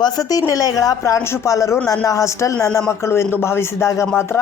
ವಸತಿ ನಿಲಯಗಳ ಪ್ರಾಂಶುಪಾಲರು ನನ್ನ ಹಾಸ್ಟೆಲ್ ನನ್ನ ಮಕ್ಕಳು ಎಂದು ಭಾವಿಸಿದಾಗ ಮಾತ್ರ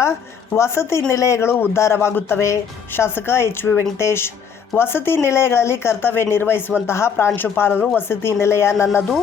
ವಸತಿ ನಿಲಯಗಳು ಉದ್ಧಾರವಾಗುತ್ತವೆ. ಶಾಸಕ ಎಚ್ ವಿ ವೆಂಕಟೇಶ್, ವಸತಿ ನಿಲಯಗಳಲ್ಲಿ ಕರ್ತವ್ಯ ನಿರ್ವಹಿಸುವಂತಹ ಪ್ರಾಂಶುಪಾಲರು ವಸತಿ ನಿಲಯ ನನ್ನದು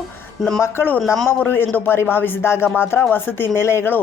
ಮಕ್ಕಳು ನಮ್ಮವರು ಎಂದು ಪರಿಭಾವಿಸಿದಾಗ ಮಾತ್ರ ವಸತಿ ನಿಲಯಗಳು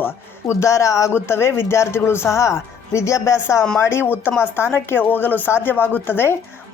ಉದ್ಧಾರ ಆಗುತ್ತವೆ. ವಿದ್ಯಾರ್ಥಿಗಳು ಸಹ ವಿದ್ಯಾಭ್ಯಾಸ ಮಾಡಿ ಉತ್ತಮ ಸ್ಥಾನಕ್ಕೆ ಹೋಗಲು ಸಾಧ್ಯವಾಗುತ್ತದೆ.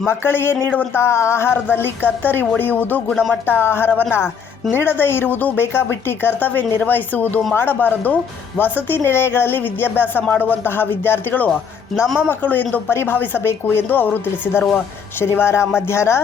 ಮಕ್ಕಳಿಗೆ ನೀಡುವಂತಹ ಆಹಾರದಲ್ಲಿ ಕತ್ತರಿ ಒಡೆಯುವುದು ಗುಣಮಟ್ಟ ಆಹಾರವನ್ನು ನೀಡದೇ ಇರುವುದು ಬೇಕಾಬಿಟ್ಟಿ ಕರ್ತವ್ಯ ನಿರ್ವಹಿಸುವುದು ಮಾಡಬಾರದು. ವಸತಿ ನಿಲಯಗಳಲ್ಲಿ ವಿದ್ಯಾಭ್ಯಾಸ ಮಾಡುವಂತಹ ವಿದ್ಯಾರ್ಥಿಗಳು ನಮ್ಮ ಮಕ್ಕಳು ಎಂದು ಪರಿಭಾವಿಸಬೇಕು ಎಂದು ಅವರು ತಿಳಿಸಿದರು. ಶನಿವಾರ ಮಧ್ಯಾಹ್ನ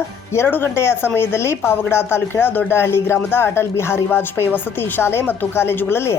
ಎರಡು ಗಂಟೆಯ ಸಮಯದಲ್ಲಿ ಪಾವಗಡ ತಾಲೂಕಿನ ದೊಡ್ಡಹಳ್ಳಿ ಗ್ರಾಮದ ಅಟಲ್ ಬಿಹಾರಿ ವಾಜಪೇಯಿ ವಸತಿ ಶಾಲೆ ಮತ್ತು ಕಾಲೇಜುಗಳಲ್ಲಿ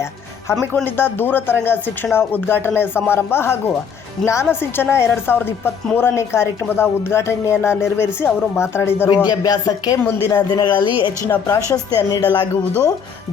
ಹಮ್ಮಿಕೊಂಡಿದ್ದ ದೂರ ತರಂಗ ಶಿಕ್ಷಣ ಉದ್ಘಾಟನೆ ಸಮಾರಂಭ ಹಾಗೂ ಜ್ಞಾನ ಸಿಂಚನ ಎರಡ್ ಸಾವಿರದ ಇಪ್ಪತ್ತ್ ಮೂರನೇ ಕಾರ್ಯಕ್ರಮದ ಉದ್ಘಾಟನೆಯನ್ನ ನೆರವೇರಿಸಿ ಅವರು ಮಾತನಾಡಿದರು. ವಿದ್ಯಾಭ್ಯಾಸಕ್ಕೆ ಮುಂದಿನ ದಿನಗಳಲ್ಲಿ ಹೆಚ್ಚಿನ ಪ್ರಾಶಸ್ತ್ಯ ನೀಡಲಾಗುವುದು.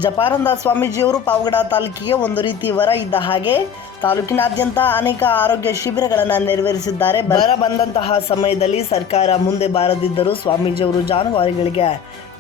ಜಪಾನಂದ ಸ್ವಾಮೀಜಿಯವರು ಪಾವಗಡ ತಾಲೂಕಿಗೆ ಒಂದು ರೀತಿ ವರ ಇದ್ದ ಹಾಗೆ ತಾಲೂಕಿನಾದ್ಯಂತ ಅನೇಕ ಆರೋಗ್ಯ ಶಿಬಿರಗಳನ್ನು ನೆರವೇರಿಸಿದ್ದಾರೆ. ಬರ ಬಂದಂತಹ ಸಮಯದಲ್ಲಿ ಸರ್ಕಾರ ಮುಂದೆ ಬಾರದಿದ್ದರೂ ಸ್ವಾಮೀಜಿಯವರು ಜಾನುವಾರುಗಳಿಗೆ,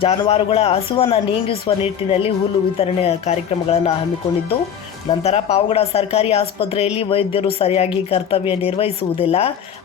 ಜಾನುವಾರುಗಳ ಹಸುವನ್ನು ನೀಗಿಸುವ ನಿಟ್ಟಿನಲ್ಲಿ ಹುಲ್ಲು ವಿತರಣೆ ಕಾರ್ಯಕ್ರಮಗಳನ್ನು ಹಮ್ಮಿಕೊಂಡಿದ್ದು ನಂತರ ಪಾವಗಡ ಸರ್ಕಾರಿ ಆಸ್ಪತ್ರೆಯಲ್ಲಿ ವೈದ್ಯರು ಸರಿಯಾಗಿ ಕರ್ತವ್ಯ ನಿರ್ವಹಿಸುವುದಿಲ್ಲ.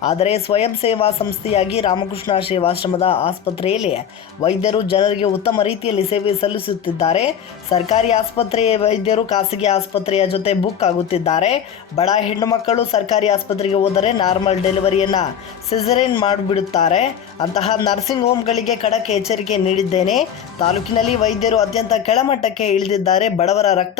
ಆದರೆ ಸ್ವಯಂ ಸೇವಾ ಸಂಸ್ಥೆಯಾಗಿ ರಾಮಕೃಷ್ಣ ಸೇವಾಶ್ರಮದ ಆಸ್ಪತ್ರೆಯಲ್ಲಿ ವೈದ್ಯರು ಜನರಿಗೆ ಉತ್ತಮ ರೀತಿಯಲ್ಲಿ ಸೇವೆ ಸಲ್ಲಿಸುತ್ತಿದ್ದಾರೆ. ಸರ್ಕಾರಿ ಆಸ್ಪತ್ರೆಯ ವೈದ್ಯರು ಖಾಸಗಿ ಆಸ್ಪತ್ರೆಯ ಜೊತೆ ಬುಕ್ ಆಗುತ್ತಿದ್ದಾರೆ. ಬಡ ಹೆಣ್ಣು ಮಕ್ಕಳು ಸರ್ಕಾರಿ ಆಸ್ಪತ್ರೆಗೆ ಹೋದರೆ ನಾರ್ಮಲ್ ಡೆಲಿವರಿಯನ್ನು ಸಿಸರೇನ್ ಮಾಡಿಬಿಡುತ್ತಾರೆ. ಅಂತಹ ನರ್ಸಿಂಗ್ ಹೋಮ್ಗಳಿಗೆ ಖಡಕ್ ಎಚ್ಚರಿಕೆ ನೀಡಿದ್ದೇನೆ. ತಾಲೂಕಿನಲ್ಲಿ ವೈದ್ಯರು ಅತ್ಯಂತ ಕೆಳಮಟ್ಟಕ್ಕೆ ಇಳಿದಿದ್ದಾರೆ. ಬಡವರ ರಕ್ತ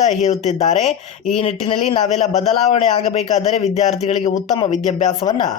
ಹೀರುತ್ತಿದ್ದಾರೆ. ಈ ನಿಟ್ಟಿನಲ್ಲಿ ನಾವೆಲ್ಲ ಬದಲಾವಣೆ ಆಗಬೇಕಾದರೆ ವಿದ್ಯಾರ್ಥಿಗಳಿಗೆ ಉತ್ತಮ ವಿದ್ಯಾಭ್ಯಾಸವನ್ನು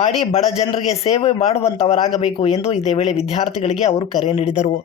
ಮಾಡಿ ಬಡ ಜನರಿಗೆ ಸೇವೆ ಮಾಡುವಂತವರಾಗಬೇಕು ಎಂದು ಇದೇ ವೇಳೆ ವಿದ್ಯಾರ್ಥಿಗಳಿಗೆ ಅವರು ಕರೆ ನೀಡಿದರು.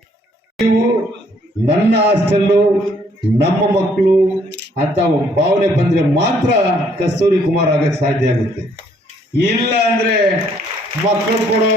ನನ್ನ ಹಾಸ್ಟೆಲ್ಲು, ನಮ್ಮ ಮಕ್ಕಳು ಅಂತ ಭಾವನೆ ಬಂದ್ರೆ ಮಾತ್ರ ಕಸ್ತೂರಿ ಕುಮಾರ್ ಆಗಕ್ಕೆ ಸಾಧ್ಯ ಆಗುತ್ತೆ. ಇಲ್ಲ ಅಂದ್ರೆ ಮಕ್ಕಳು ಕೊಡೋ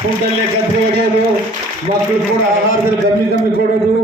ಫುಡ್ಡಲ್ಲೇ ಕತ್ರಿ ಹೊಡೆಯೋದು ಮಕ್ಕಳು ಕೂಡ ಆಹಾರದಲ್ಲಿ ಕಮ್ಮಿ ಕಮ್ಮಿ ಕೊಡೋದು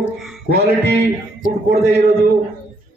ಕ್ವಾಲಿಟಿ ಫುಡ್ ಕೊಡದೇ ಇರೋದು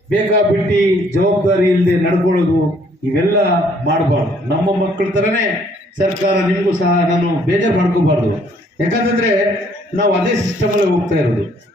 ಬೇಕಾಬಿಟ್ಟಿ ಜವಾಬ್ದಾರಿ ಇಲ್ಲದೆ ನಡ್ಕೊಳ್ಳೋದು ಇವೆಲ್ಲ ಮಾಡಬಾರ್ದು. ನಮ್ಮ ಮಕ್ಕಳ ಥರನೇ ಸರ್ಕಾರ ನಿಮಗೂ ಸಹ ನಾನು ಬೇಜಾರು ಮಾಡ್ಕೋಬಾರ್ದು. ಯಾಕಂತಂದರೆ ನಾವು ಅದೇ ಸಿಸ್ಟಮಲ್ಲಿ ಹೋಗ್ತಾ ಇರೋದು.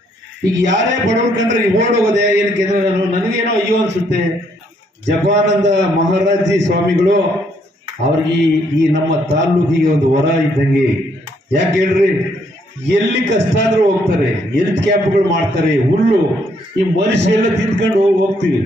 ಈಗ ಯಾರೇ ಬಡವ್ರು ಕಂಡ್ರೆ ಓಡೋಗೋದೆ ಏನಕ್ಕೆ ಅಂದ್ರೆ ನಾನು, ನನಗೇನೋ ಅಯ್ಯೋ ಅನಿಸುತ್ತೆ. ಜಪಾನಂದ ಮಹಾರಾಜಿ ಸ್ವಾಮಿಗಳು ಅವ್ರಿಗೆ ಈ- ಈ ನಮ್ಮ ತಾಲ್ಲೂಕಿಗೆ ಒಂದು ವರ ಇದ್ದಂಗೆ. ಯಾಕೆ ಹೇಳ್ರಿ? ಎಲ್ಲಿ ಕಷ್ಟ ಆದ್ರೂ ಹೋಗ್ತಾರೆ ಎಲ್ತ್ ಕ್ಯಾಂಪ್ಗಳು ಮಾಡ್ತಾರೆ, ಹುಲ್ಲು, ಈ ಮನುಷ್ಯ ಎಲ್ಲ ತಿಂದ್ಕೊಂಡು ಹೋಗಿ, ಹೋಗ್ತೀವಿ.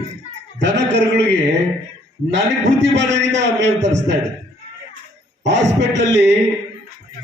ದನ ಕರುಗಳಿಗೆ ನನಗೆ ಬುದ್ಧಿ ಮಾಡೋದ್ರಿಂದ ಮೇಲ್ ತರಿಸ್ತಾ ಇದೆ. ಹಾಸ್ಪಿಟ್ಲಲ್ಲಿ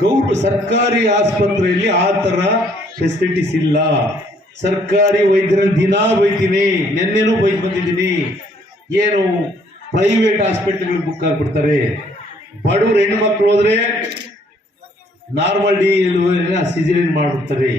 ಗೌರ್ ಸರ್ಕಾರಿ ಆಸ್ಪತ್ರೆಯಲ್ಲಿ ಆ ಥರ ಫೆಸಿಲಿಟೀಸ್ ಇಲ್ಲ. ಸರ್ಕಾರಿ ವೈದ್ಯರಲ್ಲಿ ದಿನಾ ಬೈತೀನಿ, ನಿನ್ನೆನೂ ಬೈಕ್ ಬಂದಿದ್ದೀನಿ. ಏನು ಪ್ರೈವೇಟ್ ಹಾಸ್ಪಿಟಲ್ಗಳು ಬುಕ್ ಆಗ್ಬಿಡ್ತಾರೆ. ಬಡವ್ರು ಹೆಣ್ಮಕ್ಳು ಹೋದ್ರೆ ನಾರ್ಮಲ್ ಡಿ ಸಿಜರಿನ್ ಮಾಡ್ಬಿಡ್ತಾರೆ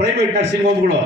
ಪ್ರೈವೇಟ್ ನರ್ಸಿಂಗ್ ಹೋಮ್ಗಳು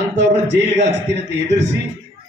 ಅಂಥವ್ರನ್ನ ಜೈಲಿಗೆ ಹಾಕ್ತೀನಿ ಅಂತ ಎದುರಿಸಿ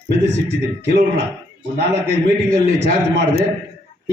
ಬೆದರಿಸಿಟ್ಟಿದ್ದೀನಿ. ಕೆಲವ್ರನ್ನ ಒಂದು ನಾಲ್ಕೈದು ಮೀಟಿಂಗಲ್ಲಿ ಚಾರ್ಜ್ ಮಾಡಿದೆ,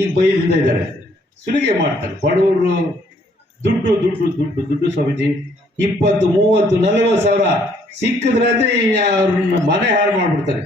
ಈಗ ಬೈದಿಂದ ಇದ್ದಾರೆ. ಸುಲಿಗೆ ಮಾಡ್ತಾರೆ. ಬಡವರು ದುಡ್ಡು ದುಡ್ಡು ದುಡ್ಡು ದುಡ್ಡು ಸ್ವಾಮೀಜಿ. ಇಪ್ಪತ್ತು, ಮೂವತ್ತು, ನಲವತ್ತು ಸಾವಿರ ಸಿಕ್ಕಿದ್ರೆ ಅವ್ರನ್ನ ಮನೆ ಹಾಳು ಮಾಡಿಬಿಡ್ತಾರೆ.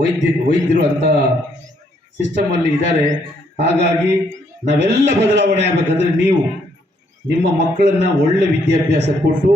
ವೈದ್ಯ, ವೈದ್ಯರು ಅಂತ ಸಿಸ್ಟಮಲ್ಲಿ ಇದ್ದಾರೆ. ಹಾಗಾಗಿ ನಾವೆಲ್ಲ ಬದಲಾವಣೆ ಆಗಬೇಕಂದ್ರೆ ನೀವು ನಿಮ್ಮ ಮಕ್ಕಳನ್ನ ಒಳ್ಳೆ ವಿದ್ಯಾಭ್ಯಾಸ ಕೊಟ್ಟು,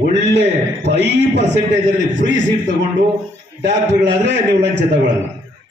ಒಳ್ಳೆ ಫೈ ಪರ್ಸೆಂಟೇಜಲ್ಲಿ ಫ್ರೀ ಸೀಟ್ ತಗೊಂಡು ಡಾಕ್ಟ್ರುಗಳಾದರೆ ನೀವು ಲಂಚ ತಗೊಳ್ಳಲ್ಲ.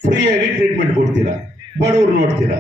ಫ್ರೀಯಾಗಿ ಟ್ರೀಟ್ಮೆಂಟ್ ಕೊಡ್ತೀರಾ. ಬಡವ್ರು ನೋಡ್ತೀರಾ.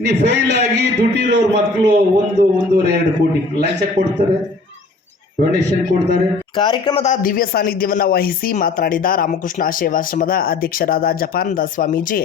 ನೀವು ಫೇಲ್ ಆಗಿ ದುಡ್ಡಿರೋರು ಮಕ್ಕಳು ಒಂದು, ಒಂದೂವರೆ, ಎರಡು ಕೋಟಿ ಲಂಚ ಕೊಡ್ತಾರೆ. ಡೊನೇಷನ್ ಕೊಡ್ತಾರೆ. ಕಾರ್ಯಕ್ರಮದ ದಿವ್ಯ ಸಾನ್ನಿಧ್ಯವನ್ನು ವಹಿಸಿ ಮಾತನಾಡಿದ ರಾಮಕೃಷ್ಣ ಆಶ್ರಯವಾಶ್ರಮದ ಅಧ್ಯಕ್ಷರಾದ ಜಪಾನಂದ ಸ್ವಾಮೀಜಿ,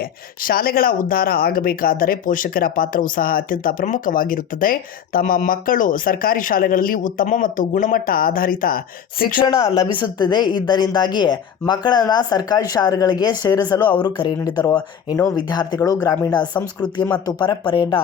ಶಾಲೆಗಳ ಉದ್ಧಾರ ಆಗಬೇಕಾದರೆ ಪೋಷಕರ ಪಾತ್ರವು ಸಹ ಅತ್ಯಂತ ಪ್ರಮುಖವಾಗಿರುತ್ತದೆ. ತಮ್ಮ ಮಕ್ಕಳು ಸರ್ಕಾರಿ ಶಾಲೆಗಳಲ್ಲಿ ಉತ್ತಮ ಮತ್ತು ಗುಣಮಟ್ಟ ಆಧಾರಿತ ಶಿಕ್ಷಣ ಲಭಿಸುತ್ತಿದೆ. ಇದರಿಂದಾಗಿ ಮಕ್ಕಳನ್ನ ಸರ್ಕಾರಿ ಶಾಲೆಗಳಿಗೆ ಸೇರಿಸಲು ಅವರು ಕರೆ ನೀಡಿದರು. ಇನ್ನು ವಿದ್ಯಾರ್ಥಿಗಳು ಗ್ರಾಮೀಣ ಸಂಸ್ಕೃತಿ ಮತ್ತು ಪರಂಪರೆಯನ್ನು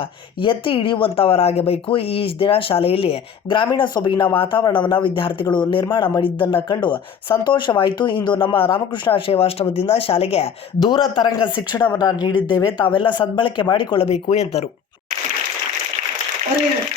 ಎತ್ತಿ ಹಿಡಿಯುವಂತವರಾಗಬೇಕು. ಈ ದಿನ ಶಾಲೆಯಲ್ಲಿ ಗ್ರಾಮೀಣ ಸೊಬಗಿನ ವಾತಾವರಣವನ್ನು ವಿದ್ಯಾರ್ಥಿಗಳು ನಿರ್ಮಾಣ ಮಾಡಿದ್ದನ್ನು ಕಂಡು ಸಂತೋಷವಾಯಿತು. ಇಂದು ನಮ್ಮ ರಾಮಕೃಷ್ಣ ಸೇವಾಶ್ರಮದಿಂದ ಶಾಲೆಗೆ ದೂರ ತರಂಗ ಶಿಕ್ಷಣವನ್ನು ನೀಡಿದ್ದೇವೆ. ತಾವೆಲ್ಲ ಸದ್ಬಳಕೆ ಮಾಡಿಕೊಳ್ಳಬೇಕು ಎಂದರು.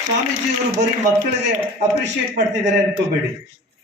ಸ್ವಾಮೀಜಿಯವರು ಬರೀ ಮಕ್ಕಳಿಗೆ ಅಪ್ರಿಶಿಯೇಟ್ ಮಾಡ್ತಿದ್ದಾರೆ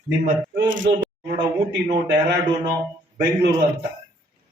ನಿಮ್ಮ ಊಟಿನೋ ಡೆರಾಡೂನೋ ಬೆಂಗಳೂರು ಅಂತ.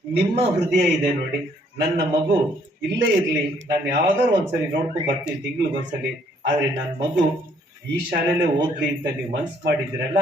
ನಿಮ್ಮ ಹೃದಯ ಇದೆ ನೋಡಿ. ನನ್ನ ಮಗು ಇಲ್ಲೇ ಇರಲಿ. ನಾನು ಯಾವ್ದಾದ್ರು ಒಂದ್ಸಲಿ ನೋಡ್ಕೊಂಡು ಬರ್ತೀನಿ, ತಿಂಗಳಿಗೊಂದ್ಸಲಿ. ಆದ್ರೆ ನನ್ನ ಮಗು ಈ ಶಾಲೆಯಲ್ಲೇ ಓದ್ಲಿ ಅಂತ ನೀವು ಮನ್ಸು ಮಾಡಿದ್ರಲ್ಲ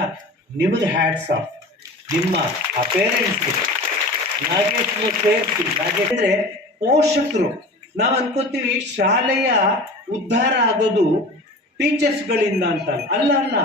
ನಿಮಗೆ ಹ್ಯಾಟ್ಸ್ ಆಫ್ ನಿಮ್ಮ ಆ ಪೇರೆಂಟ್ಸ್ಗೆ ಸೇರಿಸಿ ನಾಗೇಶ್ ಅಂದ್ರೆ ಪೋಷಕರು, ನಾವು ಅನ್ಕೋತೀವಿ ಶಾಲೆಯ ಉದ್ಧಾರ ಆಗೋದು ಟೀಚರ್ಸ್ಗಳಿಂದ ಅಂತ. ಅಲ್ಲ ಅಲ್ಲ.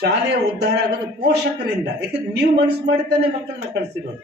ಶಾಲೆಯ ಉದ್ಧಾರ ಆಗೋದು ಪೋಷಕರಿಂದ. ಯಾಕಂದ್ರೆ ನೀವು ಮನಸ್ಸು ಮಾಡಿ ತಾನೆ ಮಕ್ಕಳನ್ನ ಕಳಿಸಿರೋದು?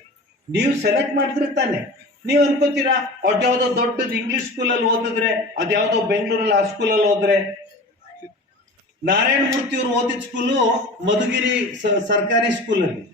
ನೀವು ಸೆಲೆಕ್ಟ್ ಮಾಡಿದ್ರೆ ತಾನೆ. ನೀವು ಅನ್ಕೋತೀರಾ, ಅದ್ಯಾವುದೋ ದೊಡ್ಡದು ಇಂಗ್ಲಿಷ್ ಸ್ಕೂಲಲ್ಲಿ ಓದಿದ್ರೆ, ಅದ್ಯಾವುದೋ ಬೆಂಗಳೂರಲ್ಲಿ ಆ ಸ್ಕೂಲಲ್ಲಿ ಹೋದ್ರೆ ನಾರಾಯಣ ಮೂರ್ತಿ ಅವರು ಓದಿದ ಸ್ಕೂಲು ಮಧುಗಿರಿ ಸರ್ಕಾರಿ ಸರ್ಕಾರಿ ಸ್ಕೂಲಲ್ಲಿ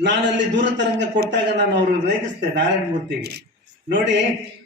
ನಾನಲ್ಲಿ ದೂರ ತರಂಗ ಕೊಟ್ಟಾಗ ನಾನು ಅವರು ರೇಗಿಸ್ತೆ ನಾರಾಯಣ ಮೂರ್ತಿಗೆ. ನೋಡಿ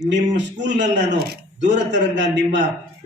ನಿಮ್ಮ ಸ್ಕೂಲ್ನಲ್ಲಿ ನಾನು ದೂರ ತರಂಗ ನಿಮ್ಮ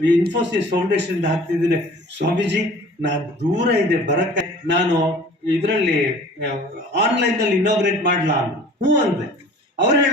ಇನ್ಫೋಸಿಸ್ ಫೌಂಡೇಶನ್ ಹಾಕ್ತಿದ್ದೀನಿ. ಸ್ವಾಮೀಜಿ, ನಾನು ದೂರ ಇದೆ, ಬರಕ್ಕೆ. ನಾನು ಇದರಲ್ಲಿ ಆನ್ಲೈನಲ್ಲಿ ಇನಾಗ್ರೇಟ್ ಮಾಡ್ಲಾ. ಹ್ಞೂ ಅಂದೆ.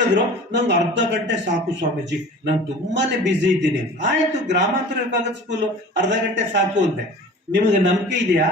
ಹೇಳಿದ್ರು, ನಂಗೆ ಅರ್ಧ ಗಂಟೆ ಸಾಕು ಸ್ವಾಮೀಜಿ, ನಾನು ತುಂಬಾನೇ ಬ್ಯುಸಿ ಇದ್ದೀನಿ. ಆಯ್ತು ಗ್ರಾಮಾಂತರ ವಿಭಾಗದ ಸ್ಕೂಲು ಅರ್ಧ ಗಂಟೆ ಸಾಕು ಅಂತೆ ನಿಮಗೆ ನಂಬಿಕೆ ಇದೆಯಾ?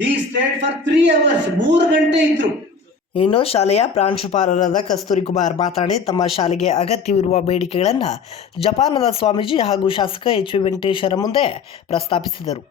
ಈ ಸ್ಟೇಟ್ ಫಾರ್ ತ್ರೀ ಅವರ್ಸ್ ಮೂರು ಗಂಟೆ ಇದ್ರು. ಇನ್ನು ಶಾಲೆಯ ಪ್ರಾಂಶುಪಾಲರಾದ ಕಸ್ತೂರಿ ಕುಮಾರ್ ಮಾತನಾಡಿ, ತಮ್ಮ ಶಾಲೆಗೆ ಅಗತ್ಯವಿರುವ ಬೇಡಿಕೆಗಳನ್ನು ಜಪಾನದ ಸ್ವಾಮೀಜಿ ಹಾಗೂ ಶಾಸಕ ಎಚ್ ವಿ ವೆಂಕಟೇಶ್ವರ ಮುಂದೆ ಪ್ರಸ್ತಾಪಿಸಿದರು.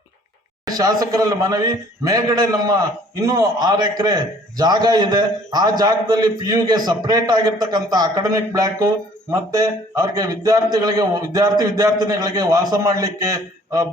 ಶಾಸಕರಲ್ಲಿ ಮನವಿ, ಮೇಲ್ಗಡೆ ನಮ್ಮ ಇನ್ನೂ ಆರು ಎಕರೆ ಜಾಗ ಇದೆ. ಆ ಜಾಗದಲ್ಲಿ ಪಿ ಯುಗೆ ಸಪ್ರೇಟ್ ಆಗಿರ್ತಕ್ಕಂಥ ಅಕಾಡೆಮಿಕ್ ಬ್ಲಾಕು ಮತ್ತೆ ಅವ್ರಿಗೆ ವಿದ್ಯಾರ್ಥಿಗಳಿಗೆ, ವಿದ್ಯಾರ್ಥಿ ವಿದ್ಯಾರ್ಥಿನಿಗಳಿಗೆ ವಾಸ ಮಾಡಲಿಕ್ಕೆ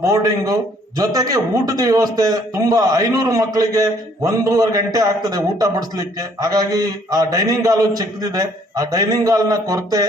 ಬೋರ್ಡಿಂಗು ಜೊತೆಗೆ ಊಟದ ವ್ಯವಸ್ಥೆ ತುಂಬಾ ಐನೂರು ಮಕ್ಕಳಿಗೆ ಒಂದೂವರೆ ಗಂಟೆ ಆಗ್ತದೆ ಊಟ ಬಡಿಸ್ಲಿಕ್ಕೆ. ಹಾಗಾಗಿ ಆ ಡೈನಿಂಗ್ ಹಾಲು ಚಿಕ್ಕದಿದೆ. ಆ ಡೈನಿಂಗ್ ಹಾಲ್ನ ಕೊರತೆ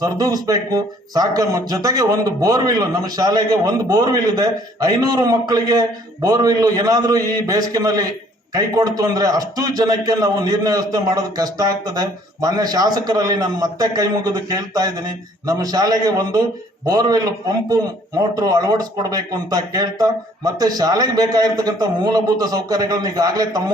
ಸರಿದೂಗಿಸ್ಬೇಕು. ಸಾಕ ಜೊತೆಗೆ ಒಂದು ಬೋರ್ವಿಲ್, ನಮ್ಮ ಶಾಲೆಗೆ ಒಂದು ಬೋರ್ವಿಲ್ ಇದೆ. ಐನೂರು ಮಕ್ಕಳಿಗೆ ಬೋರ್ವಿಲ್ ಏನಾದರೂ ಈ ಬೇಸಿಗೆನಲ್ಲಿ ಕೈ ಕೊಡ್ತು ಅಂದ್ರೆ ಅಷ್ಟು ಜನಕ್ಕೆ ನಾವು ನೀರಿನ ವ್ಯವಸ್ಥೆ ಮಾಡೋದು ಕಷ್ಟ ಆಗ್ತದೆ. ಮಾನ್ಯ ಶಾಸಕರಲ್ಲಿ ನಾನು ಮತ್ತೆ ಕೈ ಮುಗಿದು ಕೇಳ್ತಾ ಇದ್ದೀನಿ. ನಮ್ಮ ಶಾಲೆಗೆ ಒಂದು ಬೋರ್ವೆಲ್ ಪಂಪು ಮೋಟ್ರು ಅಳವಡಿಸ್ಕೊಡ್ಬೇಕು ಅಂತ ಕೇಳ್ತಾ, ಮತ್ತೆ ಶಾಲೆಗೆ ಬೇಕಾಗಿರ್ತಕ್ಕಂಥ ಮೂಲಭೂತ ಸೌಕರ್ಯಗಳನ್ನ ಈಗಾಗಲೇ ತಮ್ಮ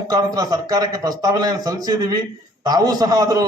ಮುಖಾಂತರ ಸರ್ಕಾರಕ್ಕೆ ಪ್ರಸ್ತಾವನೆಯನ್ನು ಸಲ್ಲಿಸಿದೀವಿ. ತಾವು ಸಹ ಆದ್ರೂ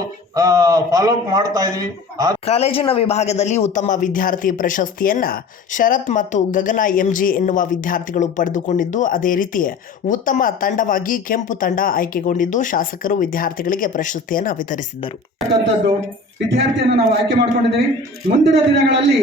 ಫಾಲೋ ಅಪ್ ಮಾಡ್ತಾ ಇದೀವಿ. ಕಾಲೇಜಿನ ವಿಭಾಗದಲ್ಲಿ ಉತ್ತಮ ವಿದ್ಯಾರ್ಥಿ ಪ್ರಶಸ್ತಿಯನ್ನ ಶರತ್ ಮತ್ತು ಗಗನ ಎಂಜಿ ಎನ್ನುವ ವಿದ್ಯಾರ್ಥಿಗಳು ಪಡೆದುಕೊಂಡಿದ್ದು ಅದೇ ರೀತಿ ಉತ್ತಮ ತಂಡವಾಗಿ ಕೆಂಪು ತಂಡ ಆಯ್ಕೆಗೊಂಡಿದ್ದು ಶಾಸಕರು ವಿದ್ಯಾರ್ಥಿಗಳಿಗೆ ಪ್ರಶಸ್ತಿಯನ್ನು ವಿತರಿಸಿದ್ದರು. ವಿದ್ಯಾರ್ಥಿಯನ್ನು ನಾವು ಆಯ್ಕೆ ಮಾಡ್ಕೊಂಡಿದ್ದೀವಿ. ಮುಂದಿನ ದಿನಗಳಲ್ಲಿ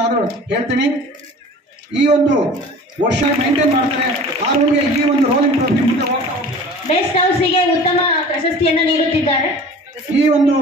ನಾನು ಹೇಳ್ತೀನಿ ಈ ಒಂದು ವರ್ಷ ಮೇಂಟೈನ್ ಮಾಡ್ತಾರೆ. ಆರೋಗ್ಯ ಈ ಒಂದು ರೋಲಿಂಗ್ ಟ್ರೋಫಿ ಮುಂದೆ ಹೋಗ್ತಾ. ಬೆಸ್ಟ್ ಹೌಸಿಗೆ ಉತ್ತಮ ಪ್ರಶಸ್ತಿಯನ್ನು ನೀಡುತ್ತಿದ್ದಾರೆ. ಈ ಒಂದು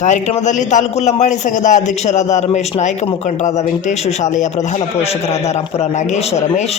ಕಾರ್ಯಕ್ರಮದಲ್ಲಿ ತಾಲೂಕು ಲಂಬಾಣಿ ಸಂಘದ ಅಧ್ಯಕ್ಷರಾದ ರಮೇಶ್ ನಾಯ್ಕ, ಮುಖಂಡರಾದ ವೆಂಕಟೇಶ್, ಶಾಲೆಯ ಪ್ರಧಾನ ಪೋಷಕರಾದ ರಾಂಪುರ ನಾಗೇಶ್, ರಮೇಶ್,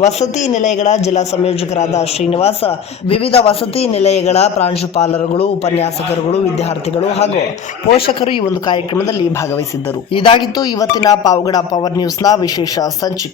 ವಸತಿ ನಿಲಯಗಳ ಜಿಲ್ಲಾ ಸಂಯೋಜಕರಾದ ಶ್ರೀನಿವಾಸ, ವಿವಿಧ ವಸತಿ ನಿಲಯಗಳ ಪ್ರಾಂಶುಪಾಲರುಗಳು, ಉಪನ್ಯಾಸಕರುಗಳು, ವಿದ್ಯಾರ್ಥಿಗಳು ಹಾಗೂ ಪೋಷಕರು ಈ ಒಂದು ಕಾರ್ಯಕ್ರಮದಲ್ಲಿ ಭಾಗವಹಿಸಿದ್ದರು. ಇದಾಗಿತ್ತು ಇವತ್ತಿನ ಪಾವಗಡ ಪವರ್ ನ್ಯೂಸ್ನ ವಿಶೇಷ ಸಂಚಿಕೆ.